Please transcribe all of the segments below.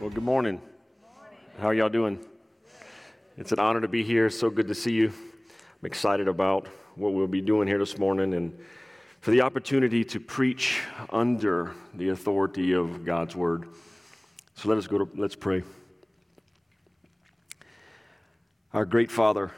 Well, good morning. How are y'all doing? It's an honor to be here. So good to see you. I'm excited about what we'll be doing here this morning and for the opportunity to preach under the authority of God's word. So let us go to let's pray. Our great Father,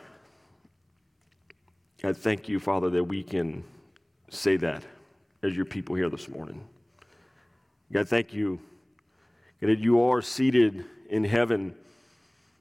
I thank you, Father, that we can say that as your people here this morning. God, thank you and that you are seated in heaven,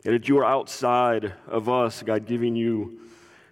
and that you are outside of us, God, giving you,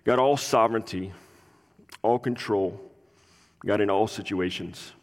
God, all sovereignty, all control, God, in all situations.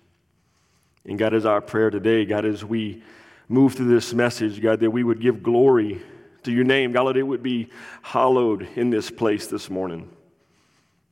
And God, is our prayer today, God, as we move through this message, God, that we would give glory to your name, God, that it would be hallowed in this place this morning.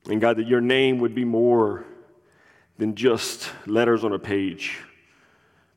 And God, that your name would be more than just letters on a page.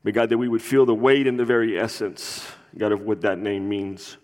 But God, that we would feel the weight and the very essence, God, of what that name means.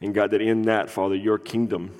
And God, that in that, Father, your kingdom,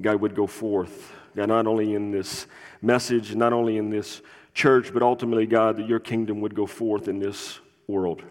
God, would go forth. God, not only in this message, not only in this church, but ultimately, God, that your kingdom would go forth in this world.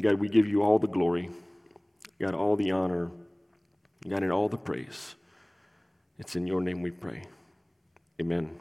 God, we give you all the glory, God, all the honor, God, and all the praise. It's in your name we pray. Amen.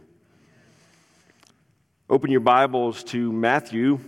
Open your Bibles to Matthew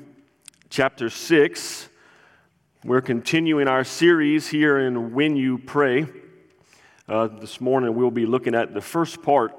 chapter 6. We're continuing our series here in When You Pray. Uh, this morning we'll be looking at the first part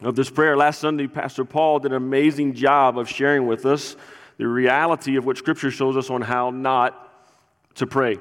of this prayer. Last Sunday, Pastor Paul did an amazing job of sharing with us the reality of what Scripture shows us on how not to pray.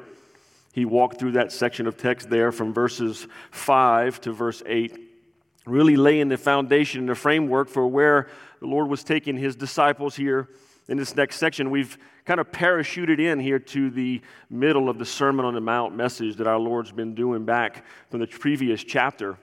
He walked through that section of text there from verses 5 to verse 8 really laying the foundation and the framework for where the Lord was taking his disciples here in this next section. We've kind of parachuted in here to the middle of the Sermon on the Mount message that our Lord's been doing back from the previous chapter.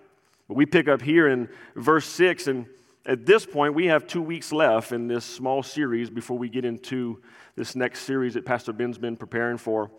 But we pick up here in verse 6, and at this point, we have two weeks left in this small series before we get into this next series that Pastor Ben's been preparing for.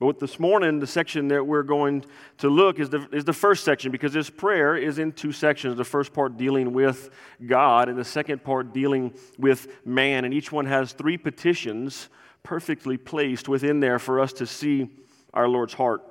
But this morning, the section that we're going to look is the, is the first section because this prayer is in two sections. The first part dealing with God, and the second part dealing with man. And each one has three petitions perfectly placed within there for us to see our Lord's heart.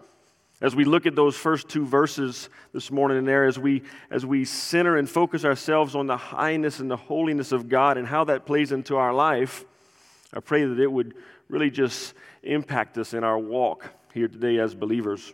As we look at those first two verses this morning and there, as we, as we center and focus ourselves on the highness and the holiness of God and how that plays into our life, I pray that it would really just impact us in our walk here today as believers.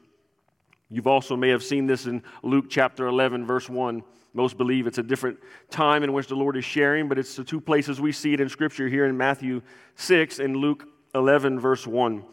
You've also may have seen this in Luke chapter 11, verse 1. Most believe it's a different time in which the Lord is sharing, but it's the two places we see it in Scripture here in Matthew 6 and Luke 11, verse 1.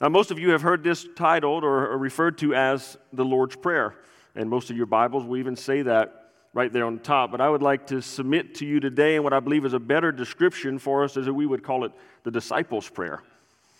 Now, most of you have heard this titled or referred to as the Lord's Prayer, and most of your Bibles will even say that right there on the top. But I would like to submit to you today, and what I believe is a better description for us is that we would call it the disciples' prayer.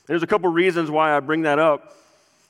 There's a couple reasons why I bring that up.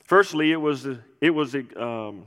Firstly, it was, it was um,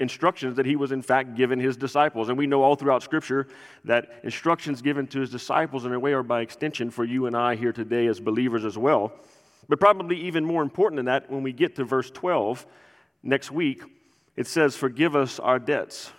instructions that he was in fact given his disciples. And we know all throughout Scripture that instructions given to his disciples in a way are by extension for you and I here today as believers as well. But probably even more important than that, when we get to verse 12 next week, it says, Forgive us our debts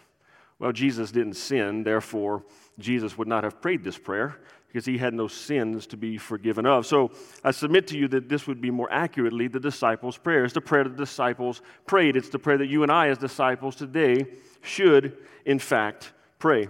well, Jesus didn't sin, therefore, Jesus would not have prayed this prayer because he had no sins to be forgiven of. So I submit to you that this would be more accurately the disciples' prayer. It's the prayer the disciples prayed. It's the prayer that you and I, as disciples today, should, in fact, pray.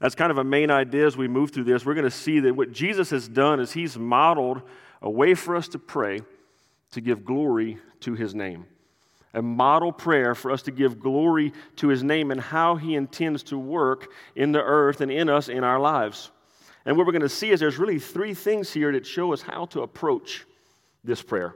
That's kind of a main idea as we move through this. We're going to see that what Jesus has done is he's modeled a way for us to pray to give glory to his name a model prayer for us to give glory to his name and how he intends to work in the earth and in us in our lives. And what we're going to see is there's really three things here that show us how to approach this prayer.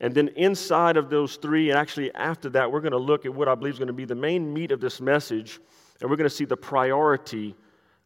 And then inside of those three, and actually after that, we're going to look at what I believe is going to be the main meat of this message, and we're going to see the priority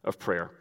of prayer.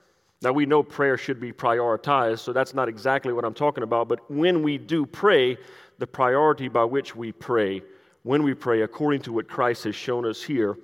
Now, we know prayer should be prioritized, so that's not exactly what I'm talking about, but when we do pray, the priority by which we pray when we pray according to what Christ has shown us here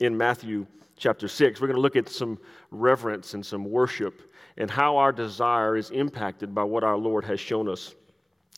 in Matthew chapter 6. We're going to look at some reverence and some worship and how our desire is impacted by what our Lord has shown us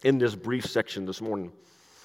in this brief section this morning.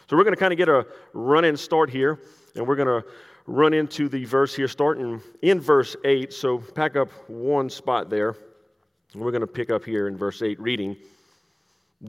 So we're going to kind of get a run in start here, and we're going to run into the verse here, starting in verse 8. So pack up one spot there. We're going to pick up here in verse 8, reading.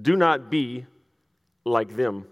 Do not be like them,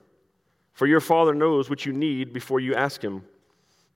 for your Father knows what you need before you ask Him.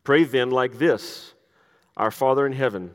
Pray then like this Our Father in heaven,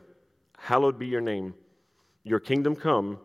hallowed be your name. Your kingdom come,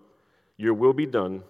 your will be done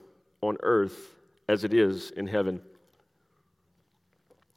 on earth as it is in heaven.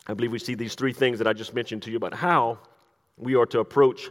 I believe we see these three things that I just mentioned to you about how we are to approach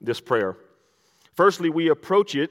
this prayer. Firstly, we approach it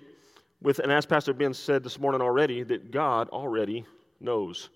with, and as Pastor Ben said this morning already, that God already knows.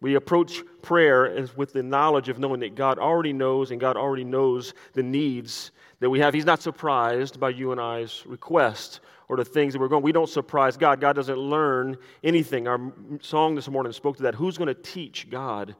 We approach prayer with the knowledge of knowing that God already knows and God already knows the needs that we have. He's not surprised by you and I's request or the things that we're going. We don't surprise God. God doesn't learn anything. Our song this morning spoke to that. Who's going to teach God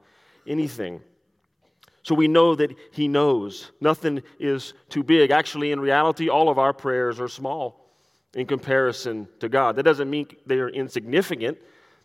anything? So we know that He knows. Nothing is too big. Actually, in reality, all of our prayers are small in comparison to God. That doesn't mean they're insignificant,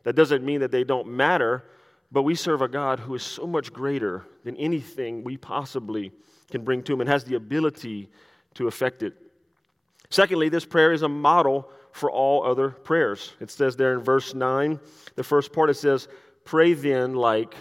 that doesn't mean that they don't matter, but we serve a God who is so much greater than anything we possibly can bring to Him and has the ability to affect it. Secondly, this prayer is a model for all other prayers. It says there in verse 9, the first part, it says, Pray then like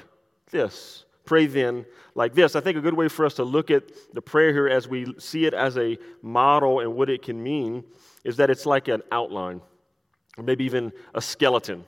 this. Pray then like this. I think a good way for us to look at the prayer here as we see it as a model and what it can mean is that it's like an outline, or maybe even a skeleton,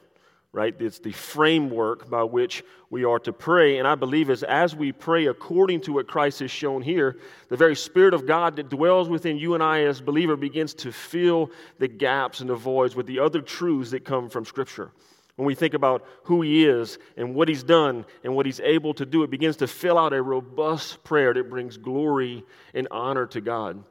right? It's the framework by which we are to pray. And I believe is as we pray according to what Christ has shown here, the very Spirit of God that dwells within you and I as believer begins to fill the gaps and the voids with the other truths that come from Scripture. When we think about who He is and what He's done and what He's able to do, it begins to fill out a robust prayer that brings glory and honor to God.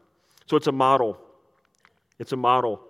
So it's a model. It's a model.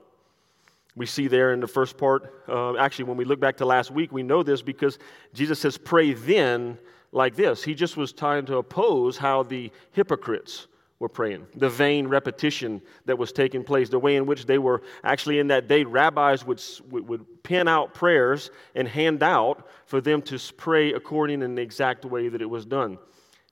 We see there in the first part, uh, actually, when we look back to last week, we know this because Jesus says, Pray then like this. He just was trying to oppose how the hypocrites were praying, the vain repetition that was taking place, the way in which they were actually in that day, rabbis would, would, would pen out prayers and hand out for them to pray according in the exact way that it was done.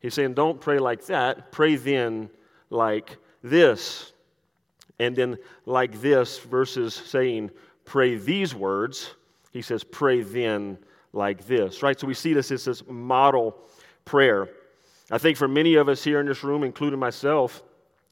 He's saying, don't pray like that, pray then like this. And then like this versus saying, pray these words, he says, pray then like this, right? So we see this as this model prayer. I think for many of us here in this room, including myself,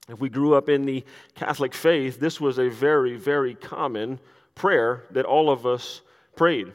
if we grew up in the Catholic faith, this was a very, very common prayer that all of us prayed.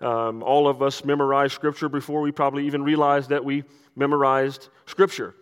Um, all of us memorized Scripture before we probably even realized that we memorized Scripture.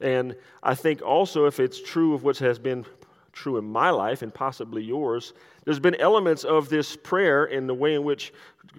And I think also, if it's true of what has been true in my life and possibly yours, there's been elements of this prayer in the way in which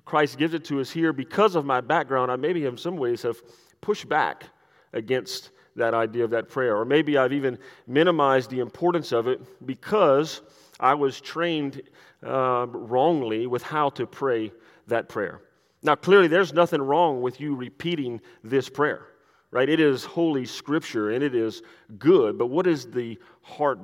Christ gives it to us here because of my background. I maybe in some ways have pushed back against that idea of that prayer. Or maybe I've even minimized the importance of it because I was trained uh, wrongly with how to pray that prayer. Now, clearly, there's nothing wrong with you repeating this prayer, right? It is holy scripture and it is good, but what is the heart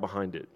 behind it?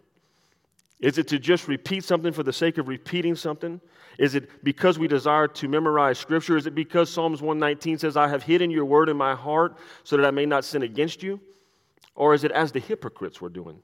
Is it to just repeat something for the sake of repeating something? Is it because we desire to memorize Scripture? Is it because Psalms 119 says, I have hidden your word in my heart so that I may not sin against you? Or is it as the hypocrites were doing?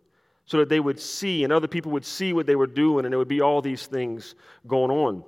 So that they would see and other people would see what they were doing and there would be all these things going on.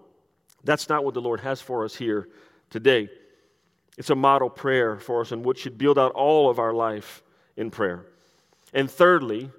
That's not what the Lord has for us here today. It's a model prayer for us and what should build out all of our life in prayer. And thirdly,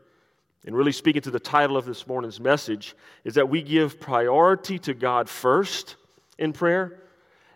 and really speaking to the title of this morning's message, is that we give priority to God first in prayer,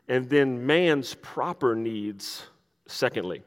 and then man's proper needs secondly.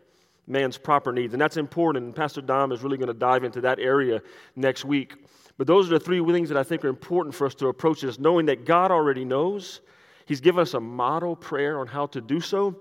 Man's proper needs. And that's important, and Pastor Dom is really going to dive into that area next week. But those are the three things that I think are important for us to approach this, knowing that God already knows. He's given us a model prayer on how to do so.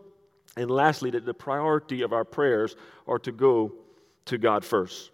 And lastly, that the priority of our prayers are to go to God first.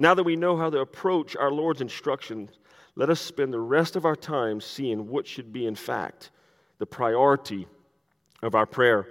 Now that we know how to approach our Lord's instructions, let us spend the rest of our time seeing what should be, in fact, the priority of our prayer.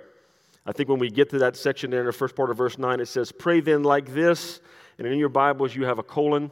I think when we get to that section there in the first part of verse 9, it says, Pray then like this. And in your Bibles, you have a colon.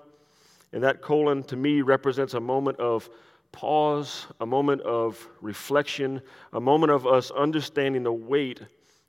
And that colon, to me, represents a moment of pause, a moment of reflection, a moment of us understanding the weight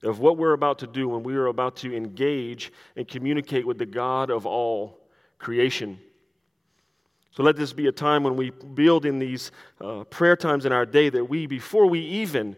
of what we're about to do when we are about to engage and communicate with the God of all creation. So let this be a time when we build in these uh, prayer times in our day that we, before we even,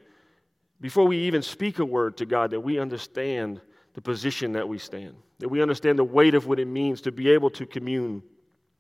before we even speak a word to God, that we understand the position that we stand, that we understand the weight of what it means to be able to commune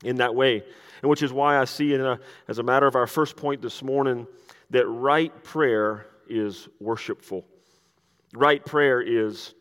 in that way. And which is why I see, a, as a matter of our first point this morning, that right prayer is worshipful. Right prayer is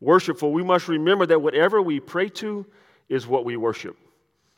worshipful. We must remember that whatever we pray to is what we worship.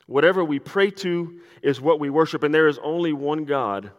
Whatever we pray to is what we worship, and there is only one God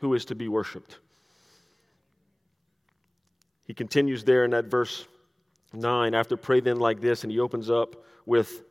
who is to be worshiped. He continues there in that verse 9 after pray then like this, and he opens up with,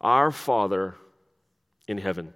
Our Father in heaven.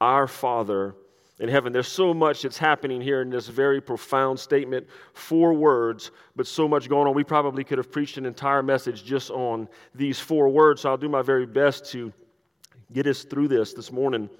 Our Father in heaven. There's so much that's happening here in this very profound statement. Four words, but so much going on. We probably could have preached an entire message just on these four words, so I'll do my very best to get us through this this morning.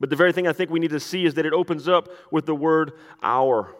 But the very thing I think we need to see is that it opens up with the word our.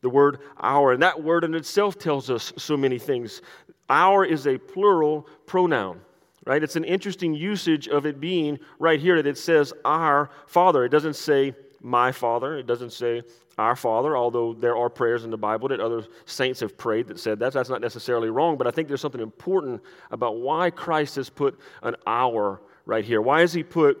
The word our. And that word in itself tells us so many things. Our is a plural pronoun, right? It's an interesting usage of it being right here that it says our Father. It doesn't say my Father. It doesn't say our Father, although there are prayers in the Bible that other saints have prayed that said that. That's not necessarily wrong, but I think there's something important about why Christ has put an our right here. Why has he put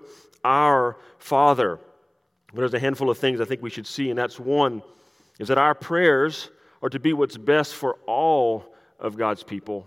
our Father? Well, there's a handful of things I think we should see, and that's one is that our prayers are to be what's best for all of God's people,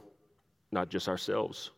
not just ourselves.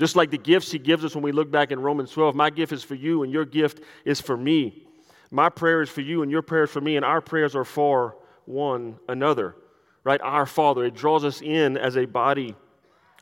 Just like the gifts he gives us when we look back in Romans 12, my gift is for you and your gift is for me. My prayer is for you and your prayer is for me, and our prayers are for one another. Right? Our Father. It draws us in as a body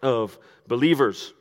of believers.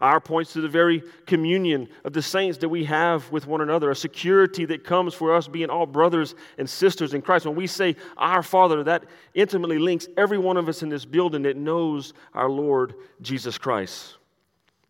Our points to the very communion of the saints that we have with one another, a security that comes for us being all brothers and sisters in Christ. When we say our Father, that intimately links every one of us in this building that knows our Lord Jesus Christ.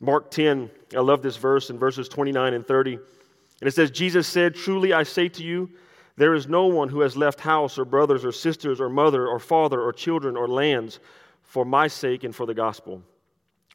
Mark 10, I love this verse in verses 29 and 30. And it says, Jesus said, Truly I say to you, there is no one who has left house or brothers or sisters or mother or father or children or lands for my sake and for the gospel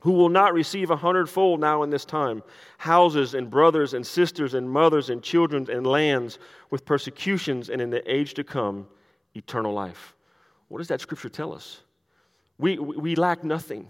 who will not receive a hundredfold now in this time houses and brothers and sisters and mothers and children and lands with persecutions and in the age to come eternal life. What does that scripture tell us? We, we lack nothing.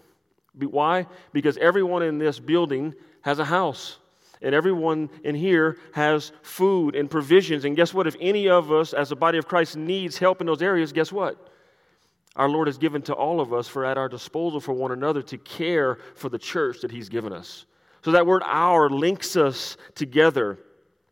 Why? Because everyone in this building has a house. And everyone in here has food and provisions. And guess what? If any of us, as a body of Christ, needs help in those areas, guess what? our Lord has given to all of us for at our disposal for one another to care for the church that He's given us. So that word our links us together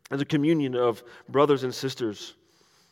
as a communion of brothers and sisters.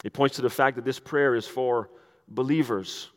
It points to the fact that this prayer is for believers.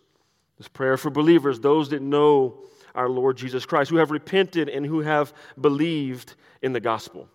This prayer for believers, those that know our Lord Jesus Christ, who have repented and who have believed in the gospel.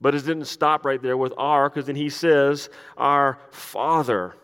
But it didn't stop right there with our, because then he says, Our Father.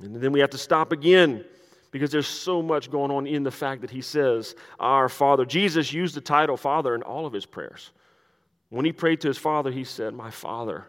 And then we have to stop again because there's so much going on in the fact that he says, Our Father. Jesus used the title Father in all of his prayers. When he prayed to his Father, he said, My Father,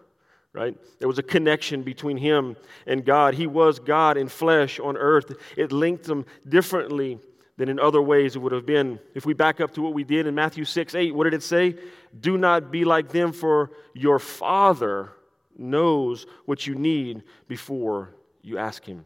right? There was a connection between him and God. He was God in flesh on earth. It linked them differently than in other ways it would have been. If we back up to what we did in Matthew 6 8, what did it say? Do not be like them, for your Father knows what you need before you ask him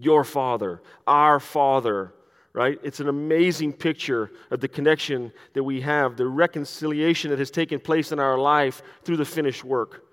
your Father, our Father, right? It's an amazing picture of the connection that we have, the reconciliation that has taken place in our life through the finished work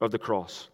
of the cross.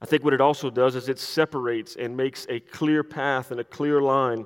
I think what it also does is it separates and makes a clear path and a clear line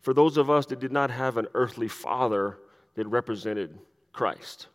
for those of us that did not have an earthly father that represented Christ.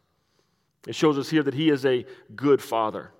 It shows us here that he is a good father.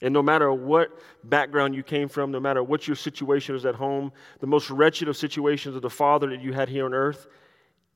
And no matter what background you came from, no matter what your situation is at home, the most wretched of situations of the father that you had here on earth,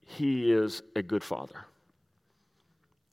he is a good father.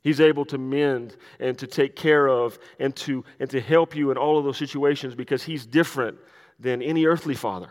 He's able to mend and to take care of and to, and to help you in all of those situations because he's different than any earthly father.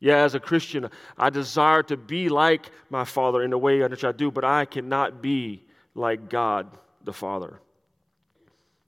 Yeah, as a Christian, I desire to be like my father in the way in which I do, but I cannot be like God the Father.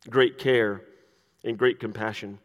Great care and great compassion.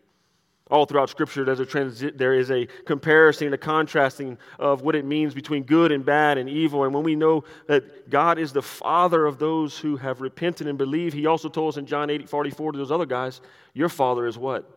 All throughout Scripture, there's a transi- there is a comparison, a contrasting of what it means between good and bad and evil. And when we know that God is the Father of those who have repented and believed, He also told us in John 8 44 to those other guys, Your Father is what?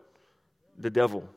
The devil.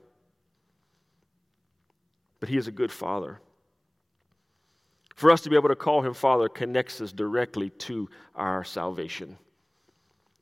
But He is a good Father. For us to be able to call Him Father connects us directly to our salvation.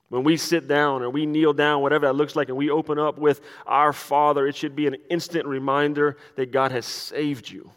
When we sit down or we kneel down, whatever that looks like, and we open up with our Father, it should be an instant reminder that God has saved you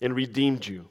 and redeemed you.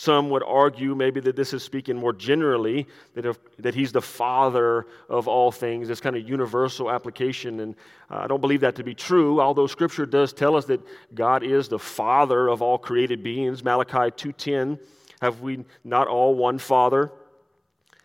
Some would argue maybe that this is speaking more generally, that, if, that he's the father of all things, this kind of universal application. And uh, I don't believe that to be true, although Scripture does tell us that God is the father of all created beings. Malachi 2.10, have we not all one father?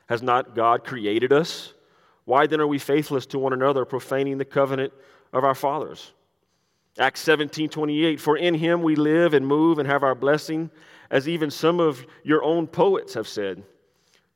Has not God created us? Why then are we faithless to one another, profaning the covenant of our fathers? Acts 17 28, for in him we live and move and have our blessing, as even some of your own poets have said,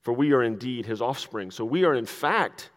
for we are indeed his offspring. So we are, in fact,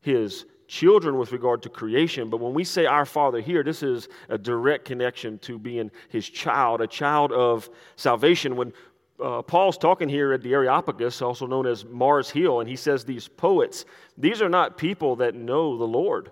his children with regard to creation. But when we say our Father here, this is a direct connection to being his child, a child of salvation. When uh, Paul's talking here at the Areopagus, also known as Mars Hill, and he says these poets, these are not people that know the Lord.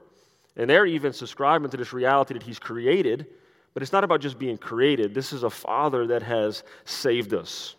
And they're even subscribing to this reality that he's created, but it's not about just being created. This is a father that has saved us.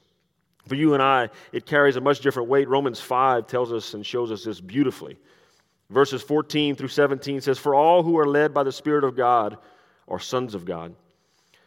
For you and I, it carries a much different weight. Romans 5 tells us and shows us this beautifully. Verses 14 through 17 says, For all who are led by the Spirit of God are sons of God.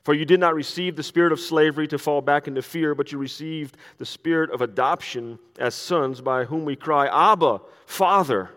For you did not receive the spirit of slavery to fall back into fear, but you received the spirit of adoption as sons, by whom we cry, Abba, Father.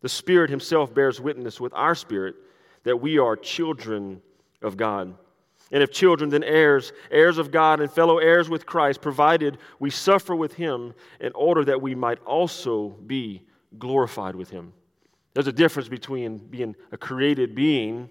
The Spirit Himself bears witness with our spirit that we are children of God. And if children, then heirs, heirs of God and fellow heirs with Christ, provided we suffer with Him in order that we might also be glorified with Him. There's a difference between being a created being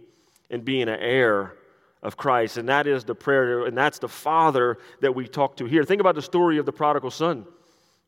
and being an heir of Christ. And that is the prayer, and that's the Father that we talk to here. Think about the story of the prodigal son.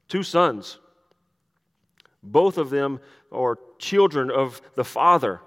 Two sons. Both of them are children of the Father,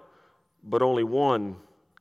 but only one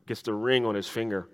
gets the ring on his finger.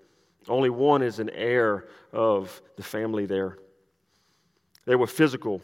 Only one is an heir of the family there. They were physical,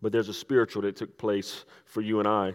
but there's a spiritual that took place for you and I.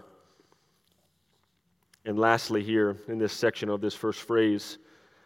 And lastly, here in this section of this first phrase,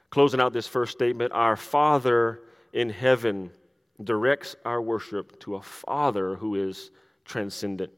Closing out this first statement, our Father in heaven directs our worship to a Father who is transcendent.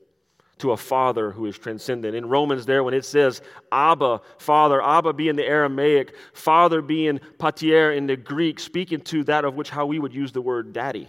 To a Father who is transcendent. In Romans, there, when it says Abba, Father, Abba being the Aramaic, Father being pater in the Greek, speaking to that of which how we would use the word daddy.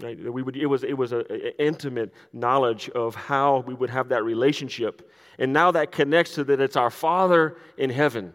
Right? We would, it was, it was an intimate knowledge of how we would have that relationship. And now that connects to that it's our Father in heaven.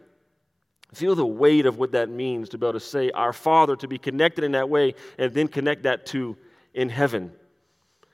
Feel the weight of what that means to be able to say, Our Father, to be connected in that way, and then connect that to in heaven.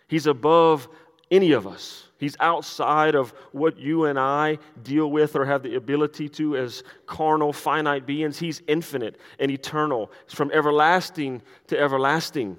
He's above any of us. He's outside of what you and I deal with or have the ability to as carnal, finite beings. He's infinite and eternal. It's from everlasting to everlasting.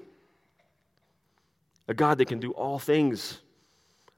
A God that can do all things.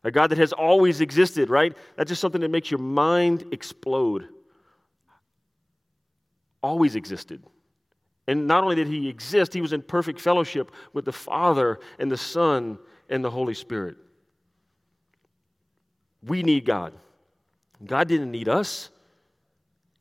A God that has always existed, right? That's just something that makes your mind explode always existed. And not only did he exist, he was in perfect fellowship with the Father and the Son and the Holy Spirit. We need God. God didn't need us.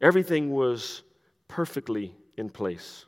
Everything was perfectly in place.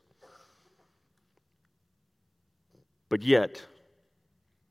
But yet,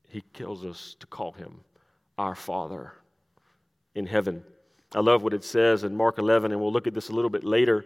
he kills us to call him our Father in heaven. I love what it says in Mark 11, and we'll look at this a little bit later.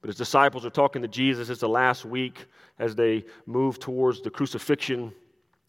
But his disciples are talking to Jesus. It's the last week as they move towards the crucifixion.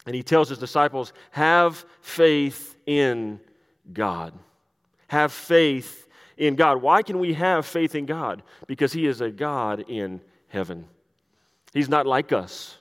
And he tells his disciples, Have faith in God. Have faith in God. Why can we have faith in God? Because he is a God in heaven. He's not like us.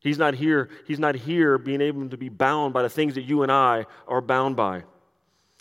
He's not here, he's not here being able to be bound by the things that you and I are bound by.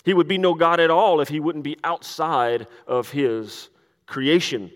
He would be no God at all if he wouldn't be outside of his creation.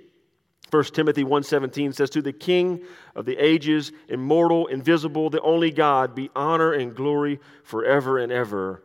1 Timothy 1:17 says to the king of the ages immortal invisible the only God be honor and glory forever and ever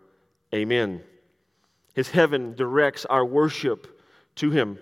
amen his heaven directs our worship to Him.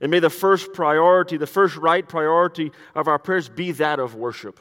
And may the first priority, the first right priority of our prayers be that of worship.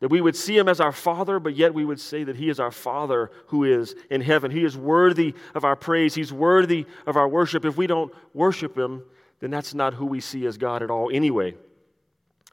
That we would see Him as our Father, but yet we would say that He is our Father who is in heaven. He is worthy of our praise, He's worthy of our worship. If we don't worship Him, then that's not who we see as God at all, anyway.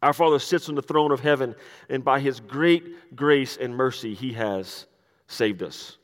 Our Father sits on the throne of heaven, and by His great grace and mercy, He has saved us.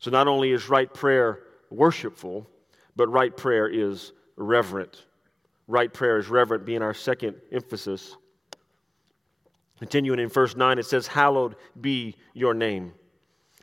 So not only is right prayer worshipful, but right prayer is reverent. Right prayer is reverent, being our second emphasis. Continuing in verse 9, it says, Hallowed be your name.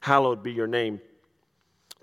Hallowed be your name.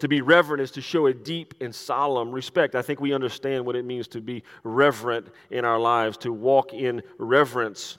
To be reverent is to show a deep and solemn respect. I think we understand what it means to be reverent in our lives, to walk in reverence.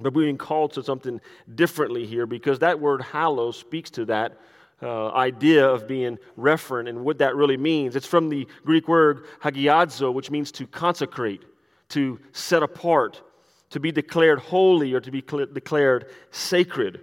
But we're being called to something differently here because that word hallow speaks to that uh, idea of being referent and what that really means. It's from the Greek word hagiadzo, which means to consecrate, to set apart, to be declared holy or to be cl- declared sacred.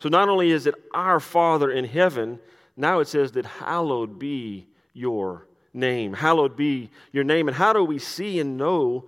So not only is it our Father in heaven, now it says that hallowed be your name. Hallowed be your name. And how do we see and know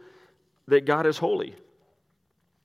that God is holy?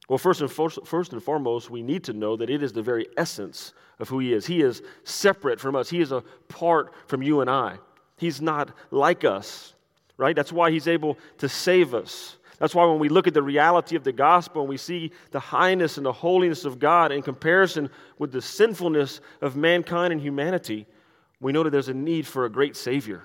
Well, first and, first and foremost, we need to know that it is the very essence of who He is. He is separate from us, He is apart from you and I. He's not like us, right? That's why He's able to save us. That's why when we look at the reality of the gospel and we see the highness and the holiness of God in comparison with the sinfulness of mankind and humanity, we know that there's a need for a great Savior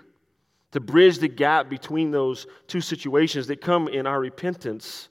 to bridge the gap between those two situations that come in our repentance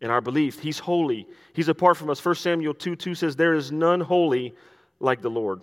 and our belief. He's holy. He's apart from us. 1 Samuel 2 2 says, There is none holy like the Lord,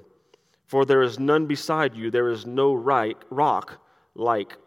for there is none beside you. There is no right rock like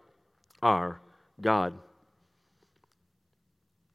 our God.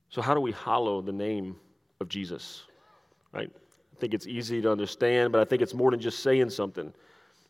So, how do we hallow the name of Jesus? Right? I think it's easy to understand, but I think it's more than just saying something.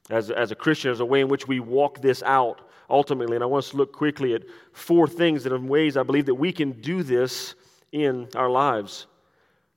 As, as a Christian, as a way in which we walk this out ultimately. And I want us to look quickly at four things that, in ways, I believe that we can do this in our lives.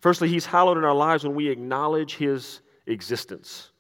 Firstly, He's hallowed in our lives when we acknowledge His existence.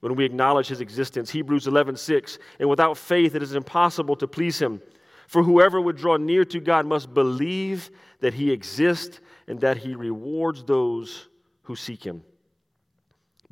When we acknowledge His existence. Hebrews 11 6. And without faith, it is impossible to please Him. For whoever would draw near to God must believe that He exists and that He rewards those who seek Him.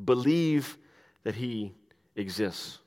Believe that He exists.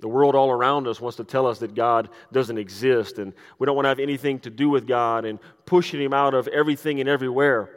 The world all around us wants to tell us that God doesn't exist and we don't want to have anything to do with God and pushing Him out of everything and everywhere.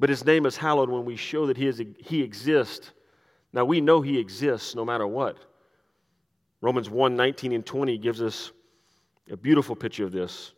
But His name is hallowed when we show that He, is, he exists. Now we know He exists no matter what. Romans 1 19 and 20 gives us a beautiful picture of this.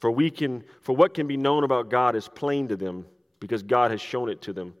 For, we can, for what can be known about God is plain to them because God has shown it to them.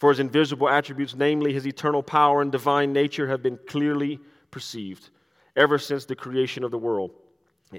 For his invisible attributes, namely his eternal power and divine nature, have been clearly perceived ever since the creation of the world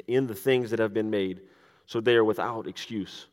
in the things that have been made, so they are without excuse.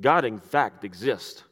God, in fact, exists.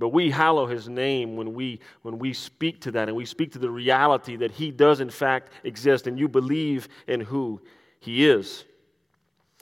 But we hallow his name when we, when we speak to that and we speak to the reality that he does, in fact, exist, and you believe in who he is.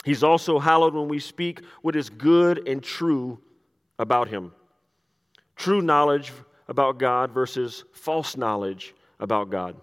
He's also hallowed when we speak what is good and true about him. True knowledge about God versus false knowledge about God.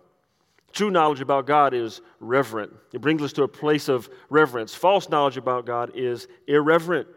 True knowledge about God is reverent. It brings us to a place of reverence. False knowledge about God is irreverent.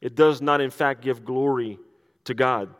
It does not, in fact, give glory to God.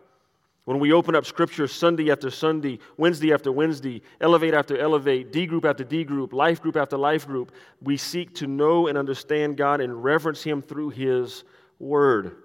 When we open up Scripture Sunday after Sunday, Wednesday after Wednesday, elevate after elevate, D group after D group, life group after life group, we seek to know and understand God and reverence Him through His Word.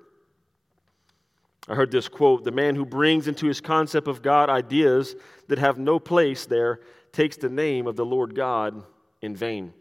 I heard this quote The man who brings into his concept of God ideas that have no place there takes the name of the Lord God in vain.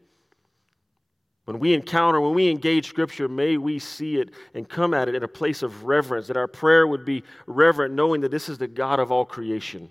When we encounter, when we engage Scripture, may we see it and come at it in a place of reverence, that our prayer would be reverent, knowing that this is the God of all creation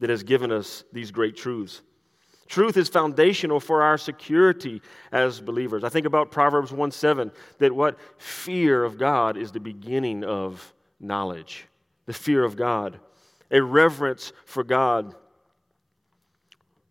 that has given us these great truths. Truth is foundational for our security as believers. I think about Proverbs 1 7, that what? Fear of God is the beginning of knowledge. The fear of God, a reverence for God.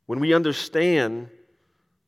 When we understand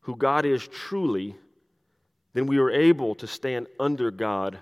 who God is truly, then we are able to stand under God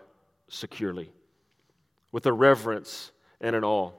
securely with a reverence and an awe.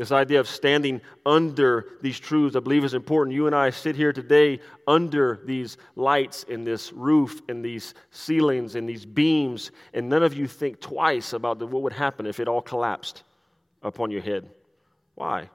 This idea of standing under these truths, I believe, is important. You and I sit here today under these lights and this roof and these ceilings and these beams, and none of you think twice about the, what would happen if it all collapsed upon your head. Why?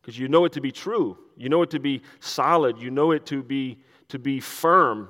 Because you know it to be true. You know it to be solid. You know it to be, to be firm.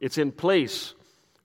It's in place,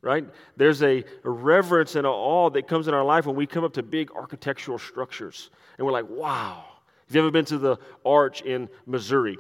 right? There's a, reverence and an awe that comes in our life when we come up to big architectural structures and we're like, wow. Have you ever been to the arch in Missouri?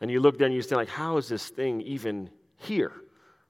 And you look there and you stand like, how is this thing even here?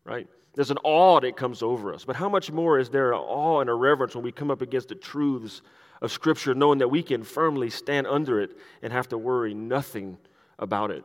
Right? There's an awe that comes over us. But how much more is there an awe and a reverence when we come up against the truths of Scripture, knowing that we can firmly stand under it and have to worry nothing about it?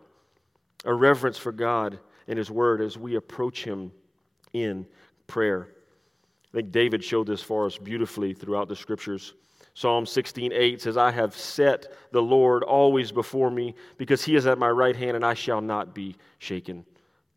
A reverence for God and His Word as we approach Him in prayer. I think David showed this for us beautifully throughout the Scriptures. Psalm 16:8 says, I have set the Lord always before me, because he is at my right hand, and I shall not be shaken.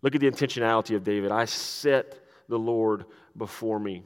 Look at the intentionality of David. I set the Lord before me.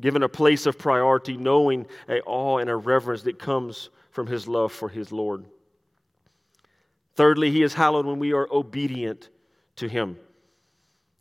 Given a place of priority, knowing a awe and a reverence that comes from his love for his Lord. Thirdly, he is hallowed when we are obedient to him.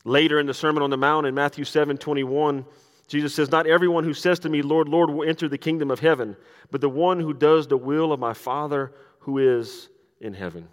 Later in the Sermon on the Mount in Matthew 7 21, Jesus says, Not everyone who says to me, Lord, Lord, will enter the kingdom of heaven, but the one who does the will of my Father who is in heaven.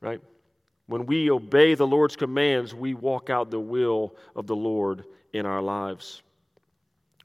Right? When we obey the Lord's commands, we walk out the will of the Lord in our lives.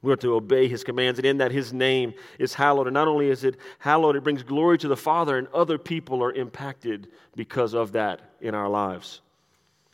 We are to obey his commands, and in that his name is hallowed. And not only is it hallowed, it brings glory to the Father, and other people are impacted because of that in our lives.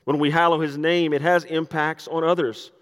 When we hallow his name, it has impacts on others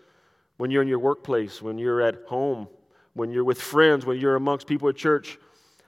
when you're in your workplace, when you're at home, when you're with friends, when you're amongst people at church.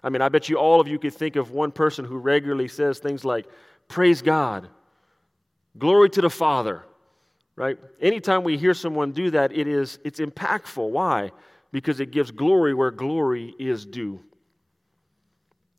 I mean, I bet you all of you could think of one person who regularly says things like, Praise God, glory to the Father, right? Anytime we hear someone do that, it is, it's impactful. Why? Because it gives glory where glory is due.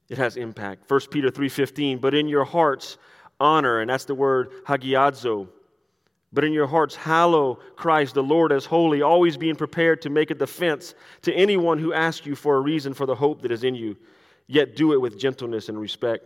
It has impact. 1 Peter 3.15, but in your hearts honor, and that's the word hagiadzo, but in your hearts, hallow Christ the Lord as holy, always being prepared to make a defense to anyone who asks you for a reason for the hope that is in you, yet do it with gentleness and respect.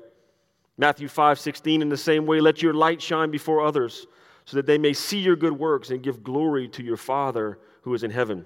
Matthew 5 16, in the same way, let your light shine before others, so that they may see your good works and give glory to your Father who is in heaven.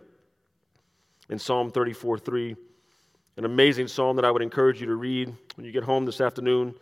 In Psalm 34 3, an amazing psalm that I would encourage you to read when you get home this afternoon.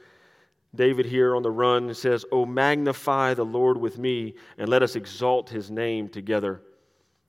David here on the run says, Oh, magnify the Lord with me, and let us exalt his name together.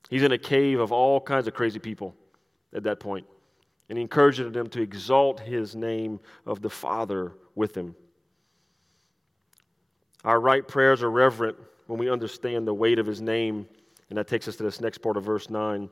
He's in a cave of all kinds of crazy people at that point, and he encourages them to exalt his name of the Father with him. Our right prayers are reverent when we understand the weight of his name, and that takes us to this next part of verse 9.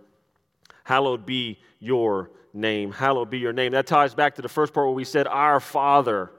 Hallowed be your name. Hallowed be your name. That ties back to the first part where we said, Our Father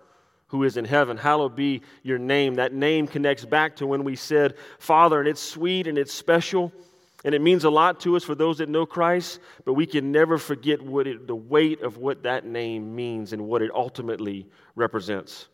who is in heaven. Hallowed be your name. That name connects back to when we said Father, and it's sweet and it's special. And it means a lot to us for those that know Christ, but we can never forget what it, the weight of what that name means and what it ultimately represents.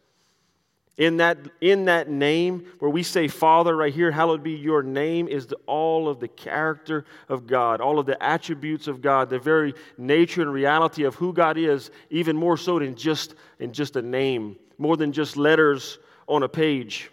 In that, in that name, where we say Father right here, hallowed be your name, is the, all of the character of God, all of the attributes of God, the very nature and reality of who God is, even more so than just, in just a name more than just letters on a page.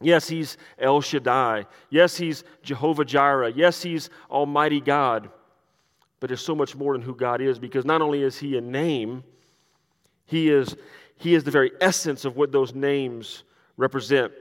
Yes, he's El Shaddai. Yes, he's Jehovah Jireh. Yes, he's Almighty God. But there's so much more than who God is because not only is he a name, he is, he is the very essence of what those names represent.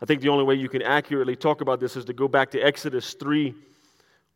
I think the only way you can accurately talk about this is to go back to Exodus 3.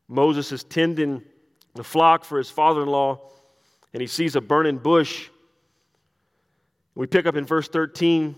Moses is tending the flock for his father in law, and he sees a burning bush we pick up in verse 13.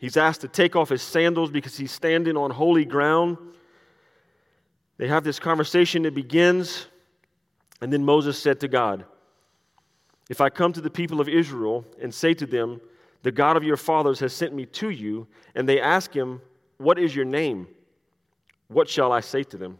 He's asked to take off his sandals because he's standing on holy ground. They have this conversation that begins, and then Moses said to God, If I come to the people of Israel and say to them, The God of your fathers has sent me to you, and they ask him, What is your name? What shall I say to them?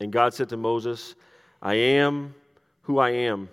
And God said to Moses, I am who I am.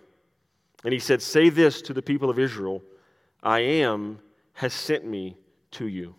And he said, Say this to the people of Israel. I am has sent me to you.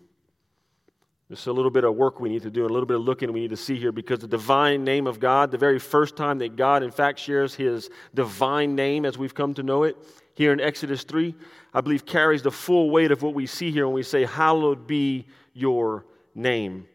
There's a little bit of work we need to do, a little bit of looking we need to see here because the divine name of God, the very first time that God, in fact, shares his divine name as we've come to know it here in Exodus 3, I believe carries the full weight of what we see here when we say, Hallowed be your name.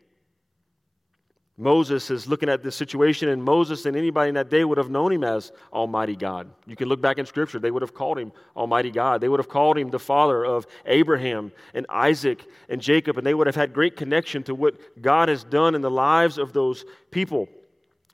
Moses is looking at this situation, and Moses and anybody in that day would have known him as Almighty God. You can look back in Scripture, they would have called him Almighty God. They would have called him the father of Abraham and Isaac and Jacob, and they would have had great connection to what God has done in the lives of those people.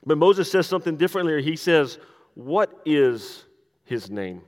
But Moses says something differently. He says, What is his name?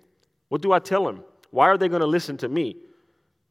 What do I tell him? Why are they going to listen to me?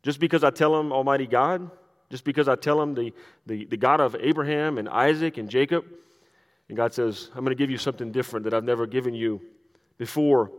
Just because I tell them Almighty God? Just because I tell them the, the, the God of Abraham and Isaac and Jacob? And God says, I'm going to give you something different that I've never given you before.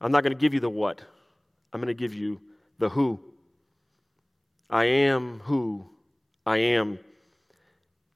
I'm not going to give you the what, I'm going to give you the who. I am who I am.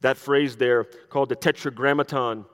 That phrase there, called the tetragrammaton,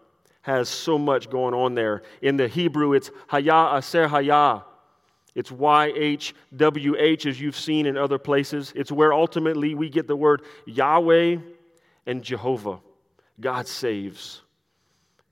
has so much going on there. In the Hebrew, it's Haya Asher Haya. It's YHWH, as you've seen in other places. It's where ultimately we get the word Yahweh and Jehovah. God saves.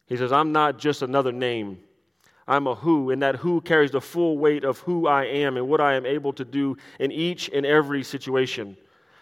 He says, I'm not just another name. I'm a who, and that who carries the full weight of who I am and what I am able to do in each and every situation.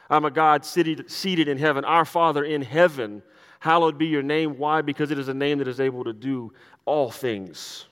I'm a God seated, in heaven, our Father in heaven. Hallowed be your name. Why? Because it is a name that is able to do all things.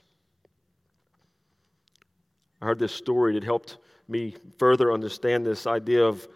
I heard this story that helped me further understand this idea of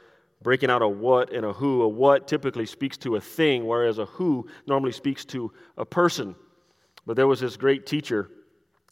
breaking out a what and a who. A what typically speaks to a thing, whereas a who normally speaks to a person. But there was this great teacher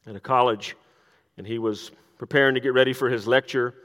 at a college, and he was preparing to get ready for his lecture,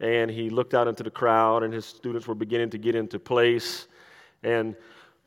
and he looked out into the crowd, and his students were beginning to get into place. And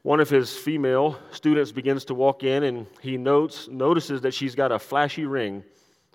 one of his female students begins to walk in, and he notes, notices that she's got a flashy ring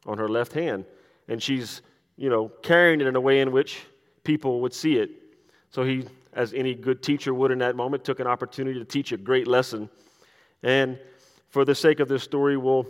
on her left hand and she's, you know, carrying it in a way in which people would see it. So he, as any good teacher would in that moment, took an opportunity to teach a great lesson. And for the sake of this story, we'll,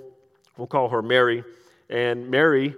we'll call her Mary. And Mary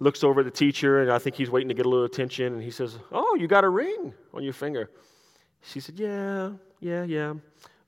looks over at the teacher, and I think he's waiting to get a little attention. And he says, Oh, you got a ring on your finger. She said, Yeah, yeah, yeah.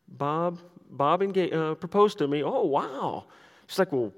Bob, Bob engaged, uh, proposed to me. Oh, wow. She's like, Well,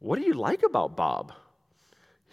what do you like about Bob?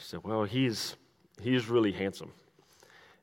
He said, Well, he's, he's really handsome.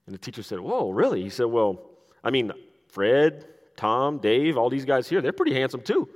And the teacher said, Whoa, really? He said, Well, I mean, Fred, Tom, Dave, all these guys here, they're pretty handsome too.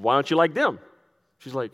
Why don't you like them? She's like,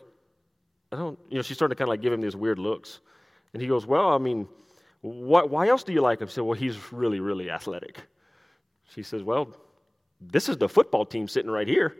I don't, you know, she's starting to kind of like give him these weird looks. And he goes, Well, I mean, what, why else do you like him? She said, Well, he's really, really athletic. She says, Well, this is the football team sitting right here.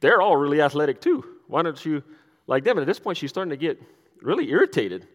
They're all really athletic too. Why don't you like them? And at this point, she's starting to get really irritated.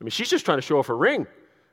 I mean, she's just trying to show off her ring,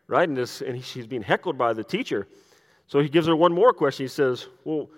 right? And, this, and she's being heckled by the teacher. So he gives her one more question. He says, Well,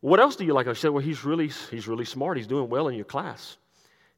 what else do you like? I said, Well, he's really, he's really smart. He's doing well in your class.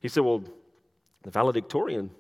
He said, Well, the valedictorian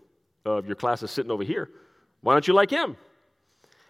of your class is sitting over here. Why don't you like him?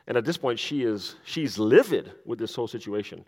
And at this point, she is, she's livid with this whole situation.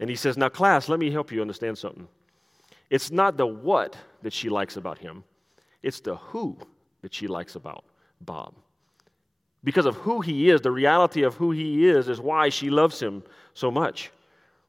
And he says, Now, class, let me help you understand something. It's not the what that she likes about him, it's the who that she likes about Bob. Because of who he is, the reality of who he is, is why she loves him so much.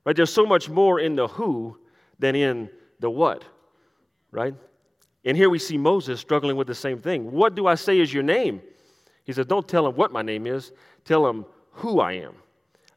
Right? There's so much more in the who than in the what. Right? And here we see Moses struggling with the same thing. What do I say is your name? He says, Don't tell him what my name is, tell him who I am.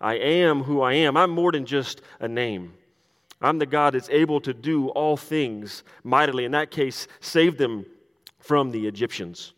I am who I am. I'm more than just a name. I'm the God that's able to do all things mightily. In that case, save them from the Egyptians.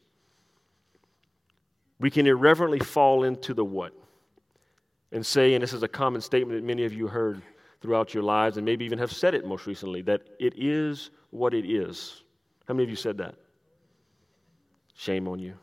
We can irreverently fall into the what and say, and this is a common statement that many of you heard throughout your lives and maybe even have said it most recently, that it is what it is. How many of you said that? Shame on you.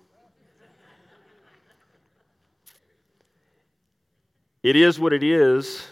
it is what it is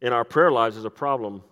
in our prayer lives is a problem.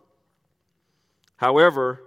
However,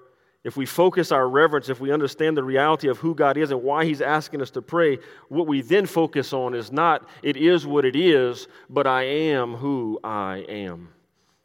if we focus our reverence, if we understand the reality of who God is and why He's asking us to pray, what we then focus on is not, it is what it is, but I am who I am.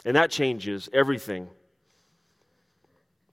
And that changes everything.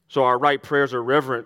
So our right prayers are reverent.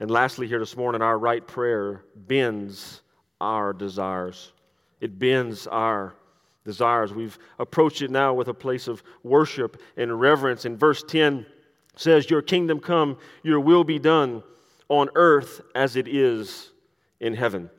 And lastly, here this morning, our right prayer bends our desires, it bends our desires. We've approached it now with a place of worship and reverence. In verse 10 says, Your kingdom come, your will be done on earth as it is in heaven.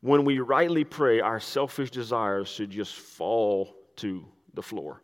When we rightly pray, our selfish desires should just fall to the floor.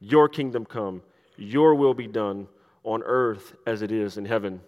Your kingdom come, your will be done on earth as it is in heaven.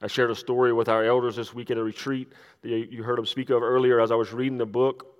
I shared a story with our elders this week at a retreat that you heard them speak of earlier as I was reading the book.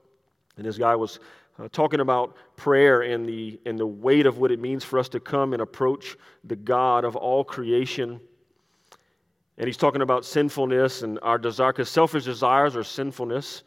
And this guy was uh, talking about prayer and the, and the weight of what it means for us to come and approach the God of all creation. And he's talking about sinfulness and our desire, because selfish desires are sinfulness.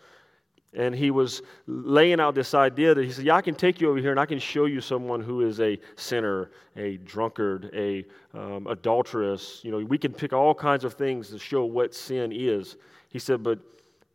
And he was laying out this idea that he said, Yeah, I can take you over here and I can show you someone who is a sinner, a drunkard, a um, adulteress. You know, we can pick all kinds of things to show what sin is. He said, But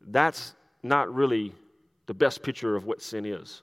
that's not really the best picture of what sin is.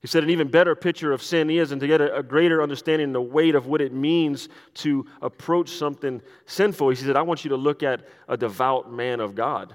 He said an even better picture of sin is, and to get a, a, greater understanding the weight of what it means to approach something sinful, he said, I want you to look at a devout man of God,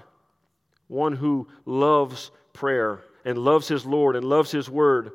one who loves prayer and loves his Lord and loves his word,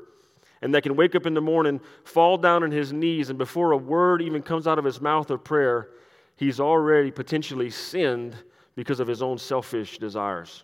and that can wake up in the morning, fall down on his knees, and before a word even comes out of his mouth of prayer, he's already potentially sinned because of his own selfish desires.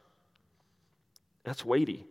That's weighty.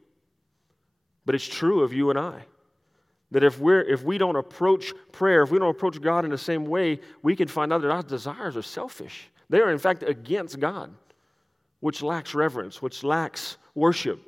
But it's true of you and I. That if, we're, if we don't approach prayer, if we don't approach God in the same way, we can find out that our desires are selfish. They are, in fact, against God, which lacks reverence, which lacks worship.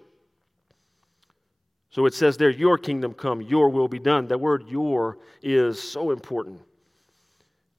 So it says there, Your kingdom come, your will be done. That word your is so important.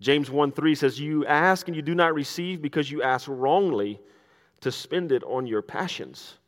James 1 3 says, You ask and you do not receive because you ask wrongly to spend it on your passions.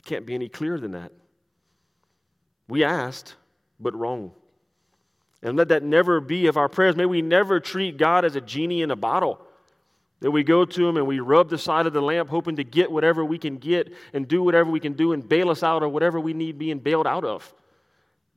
It can't be any clearer than that. We asked, but wrong. And let that never be of our prayers. May we never treat God as a genie in a bottle. That we go to Him and we rub the side of the lamp, hoping to get whatever we can get and do whatever we can do and bail us out of whatever we need being bailed out of.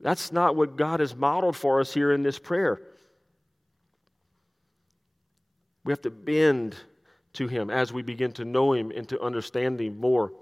That's not what God has modeled for us here in this prayer. We have to bend to Him as we begin to know Him and to understand Him more.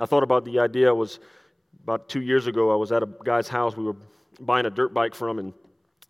I thought about the idea was about two years ago, I was at a guy's house. We were buying a dirt bike from, and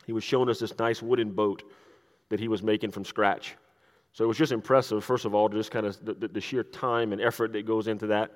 he was showing us this nice wooden boat that he was making from scratch. So it was just impressive, first of all, just kind of the, the, sheer time and effort that goes into that.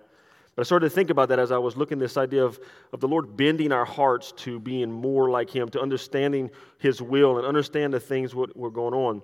But I started to think about that as I was looking this idea of, of the Lord bending our hearts to being more like Him, to understanding His will and understand the things what were going on.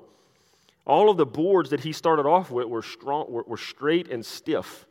All of the boards that He started off with were, strong, were, were straight and stiff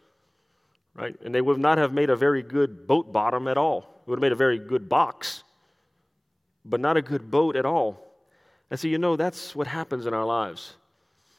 right? And they would not have made a very good boat bottom at all. It would have made a very good box, but not a good boat at all. And so, you know, that's what happens in our lives.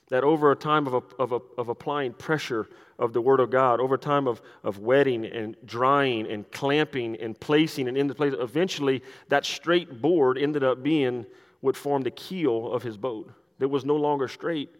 That over a time of, of, of applying pressure of the Word of God, over time of, of wetting and drying and clamping and placing and in the place, eventually that straight board ended up being what formed the keel of his boat. That was no longer straight.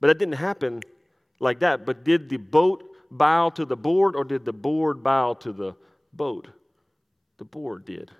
But that didn't happen like that. But did the boat bow to the board or did the board bow to the boat? The board did.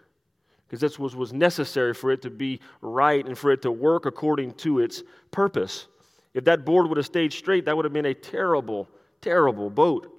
Because this was, was necessary for it to be right and for it to work according to its purpose. If that board would have stayed straight, that would have been a terrible, terrible boat.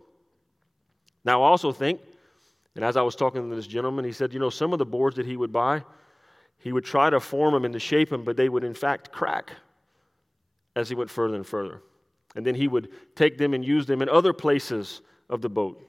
Now, I also think, and as I was talking to this gentleman, he said, you know, some of the boards that he would buy, he would try to form them and to shape them, but they would in fact crack as he went further and further. And then he would take them and use them in other places of the boat.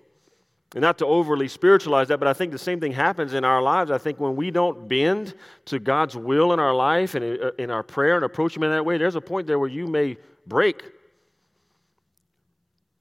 And not to overly spiritualize that, but I think the same thing happens in our lives. I think when we don't bend to God's will in our life and uh, in our prayer and approach Him in that way, there's a point there where you may break,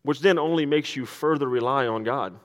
which then only makes you further rely on God.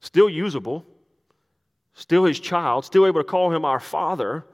Still usable, still His child, still able to call Him our Father,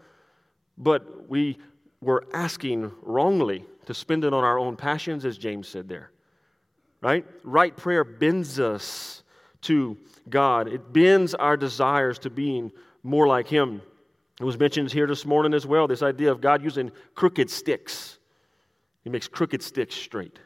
but we were asking wrongly to spend it on our own passions, as James said there. Right? Right prayer bends us to God, it bends our desires to being more like Him. It was mentioned here this morning as well this idea of God using crooked sticks. He makes crooked sticks straight.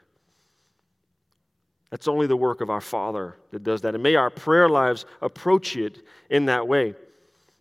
That's only the work of our Father that does that. And may our prayer lives approach it in that way.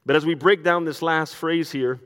But as we break down this last phrase here,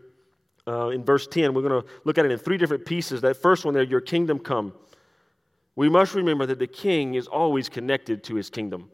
uh, in verse 10. We're going to look at it in three different pieces. That first one there, your kingdom come. We must remember that the king is always connected to his kingdom.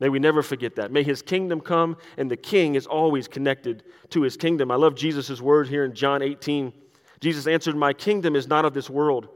May we never forget that. May his kingdom come, and the king is always connected to his kingdom. I love Jesus' word here in John 18. Jesus answered, My kingdom is not of this world.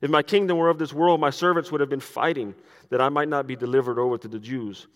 If my kingdom were of this world, my servants would have been fighting that I might not be delivered over to the Jews.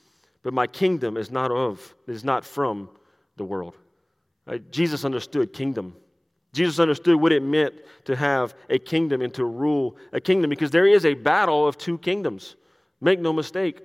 But my kingdom is not of, is not from the world. Right? Jesus understood kingdom. Jesus understood what it meant to have a kingdom and to rule a kingdom because there is a battle of two kingdoms. Make no mistake.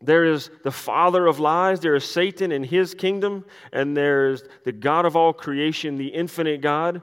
There is the father of lies, there is Satan and his kingdom, and there's the God of all creation, the infinite God,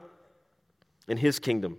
and his kingdom.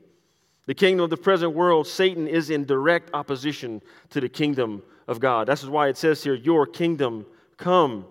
The kingdom of the present world, Satan is in direct opposition to the kingdom of God. That's why it says here, Your kingdom come.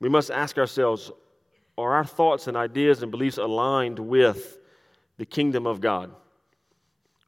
We must ask ourselves are our thoughts and ideas and beliefs aligned with the kingdom of God?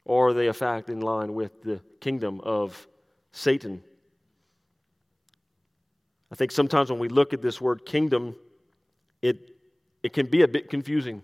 Or are they, in fact, in line with the kingdom of Satan? I think sometimes when we look at this word kingdom, it, it can be a bit confusing.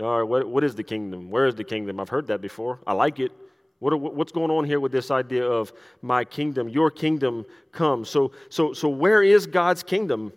All right, what, what is the kingdom? Where is the kingdom? I've heard that before. I like it. What what's going on here with this idea of my kingdom? Your kingdom comes. So, so, so where is God's kingdom?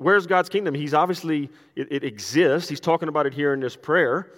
Where's God's kingdom? He's obviously, it, it exists. He's talking about it here in this prayer.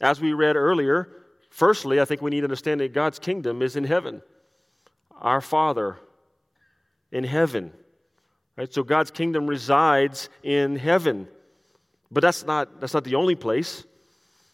As we read earlier, firstly, I think we need to understand that God's kingdom is in heaven. Our Father in heaven. Right? So God's kingdom resides in heaven. But that's not, that's not the only place.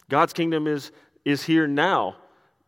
God's kingdom is, is here now.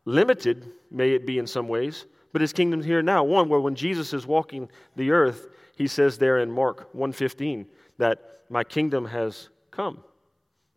Limited, may it be in some ways, but his kingdom's here now. One, where when Jesus is walking the earth, he says there in Mark 1.15 that my kingdom has come.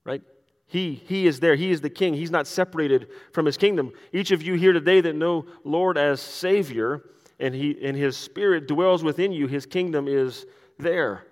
Right? He, he is there. He is the king. He's not separated from his kingdom. Each of you here today that know Lord as Savior and, he, and his spirit dwells within you, his kingdom is there.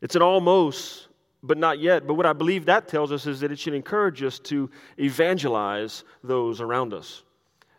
It's an almost, but not yet. But what I believe that tells us is that it should encourage us to evangelize those around us,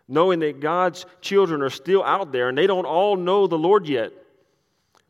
knowing that God's children are still out there and they don't all know the Lord yet.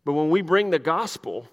But when we bring the gospel,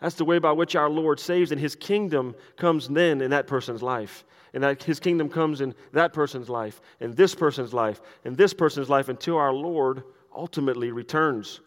that's the way by which our Lord saves, and his kingdom comes then in that person's life. And that his kingdom comes in that person's life, and this person's life, and this person's life until our Lord ultimately returns.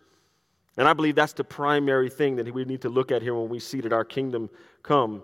And I believe that's the primary thing that we need to look at here when we see that our kingdom come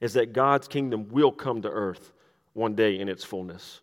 is that God's kingdom will come to earth one day in its fullness.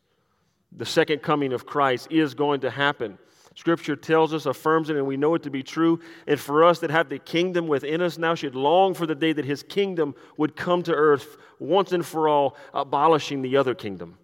The second coming of Christ is going to happen. Scripture tells us, affirms it, and we know it to be true. And for us that have the kingdom within us now should long for the day that his kingdom would come to earth once and for all, abolishing the other kingdom.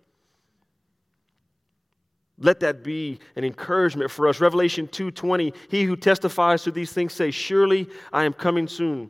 Let that be an encouragement for us. Revelation 2:20, he who testifies to these things say, "Surely I am coming soon."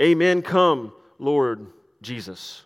Amen, come, Lord Jesus.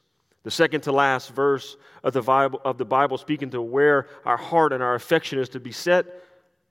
The second to last verse of the Bible, of the Bible speaking to where our heart and our affection is to be set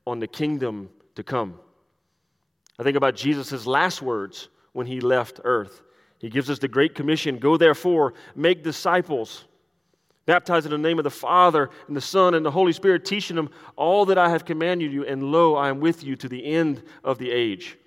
on the kingdom to come. I think about Jesus' last words when he left earth. He gives us the great commission go therefore, make disciples Baptize in the name of the Father and the Son and the Holy Spirit, teaching them all that I have commanded you, and lo, I am with you to the end of the age.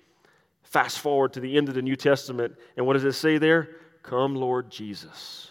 Fast forward to the end of the New Testament, and what does it say there? Come, Lord Jesus.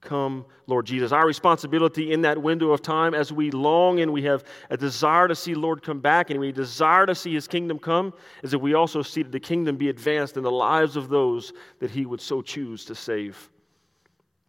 Come, Lord Jesus. Our responsibility in that window of time as we long and we have a desire to see Lord come back and we desire to see his kingdom come is that we also see that the kingdom be advanced in the lives of those that he would so choose to save.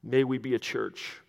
May we be a church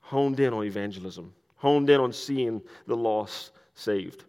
honed in on evangelism, honed in on seeing the lost saved.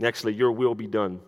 Nextly, your will be done.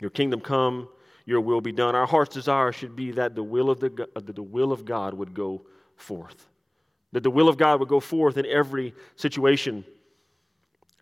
Your kingdom come, your will be done. Our heart's desire should be that the will of, the, uh, that the will of God would go forth. That the will of God would go forth in every situation.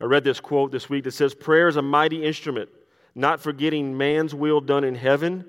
I read this quote this week that says, Prayer is a mighty instrument, not forgetting man's will done in heaven,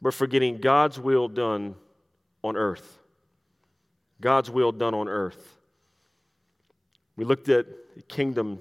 but forgetting God's will done on earth. God's will done on earth. We looked at the kingdom.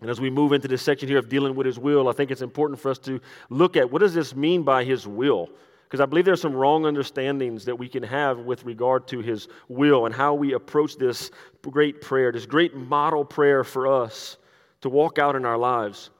And as we move into this section here of dealing with his will, I think it's important for us to look at what does this mean by his will? Because I believe there's some wrong understandings that we can have with regard to his will and how we approach this great prayer, this great model prayer for us to walk out in our lives.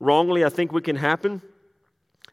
Wrongly, I think what can happen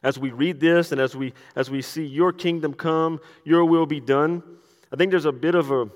as we read this and as we as we see your kingdom come, your will be done I think there's a bit of a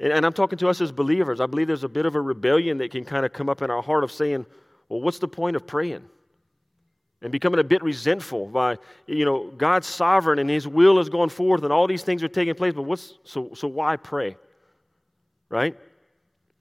And, and I'm talking to us as believers. I believe there's a bit of a rebellion that can kind of come up in our heart of saying, well, what's the point of praying? And becoming a bit resentful by, you know, God's sovereign and His will is going forth and all these things are taking place, but what's, so, so why pray? Right?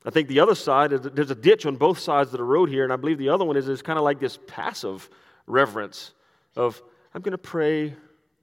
I think the other side is there's a ditch on both sides of the road here, and I believe the other one is, is kind of like this passive reverence of, I'm going to pray,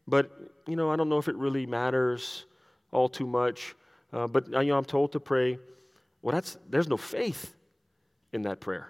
but, you know, I don't know if it really matters all too much. Uh, but you know, I'm told to pray. Well, that's, there's no faith in that prayer.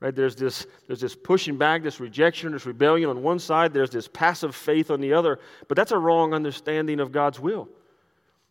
Right? There's this, there's this pushing back, this rejection, this rebellion on one side, there's this passive faith on the other, but that's a wrong understanding of God's will.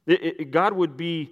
It, it, God, would be,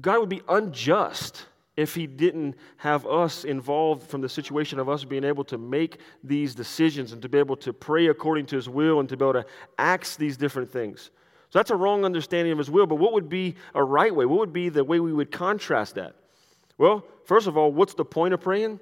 God would be unjust if He didn't have us involved from the situation of us being able to make these decisions and to be able to pray according to His will and to be able to ask these different things. So that's a wrong understanding of his will. But what would be a right way? What would be the way we would contrast that? Well, first of all, what's the point of praying?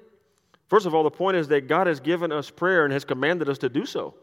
First of all, the point is that God has given us prayer and has commanded us to do so.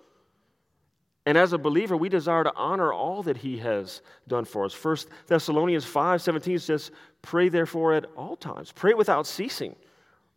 And as a believer, we desire to honor all that he has done for us. First Thessalonians 5 17 says, Pray therefore at all times. Pray without ceasing.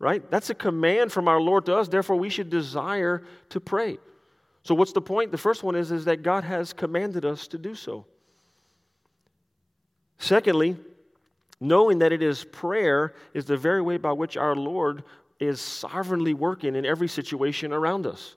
Right? That's a command from our Lord to us. Therefore, we should desire to pray. So, what's the point? The first one is, is that God has commanded us to do so. Secondly, knowing that it is prayer is the very way by which our Lord is sovereignly working in every situation around us.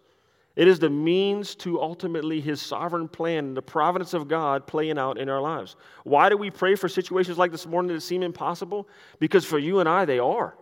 It is the means to ultimately his sovereign plan, the providence of God playing out in our lives. Why do we pray for situations like this morning that seem impossible? Because for you and I, they are.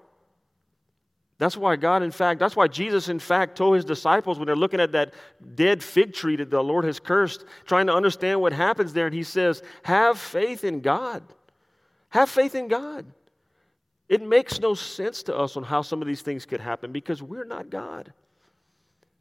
That's why God, in fact, that's why Jesus, in fact, told his disciples when they're looking at that dead fig tree that the Lord has cursed, trying to understand what happens there, and he says, Have faith in God. Have faith in God. It makes no sense to us on how some of these things could happen because we're not God.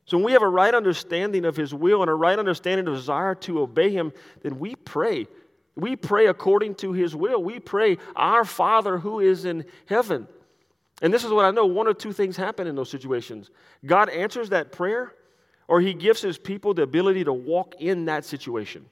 So when we have a right understanding of his will and a right understanding of desire to obey him, then we pray. We pray according to his will. We pray, Our Father who is in heaven. And this is what I know one or two things happen in those situations. God answers that prayer, or He gives His people the ability to walk in that situation.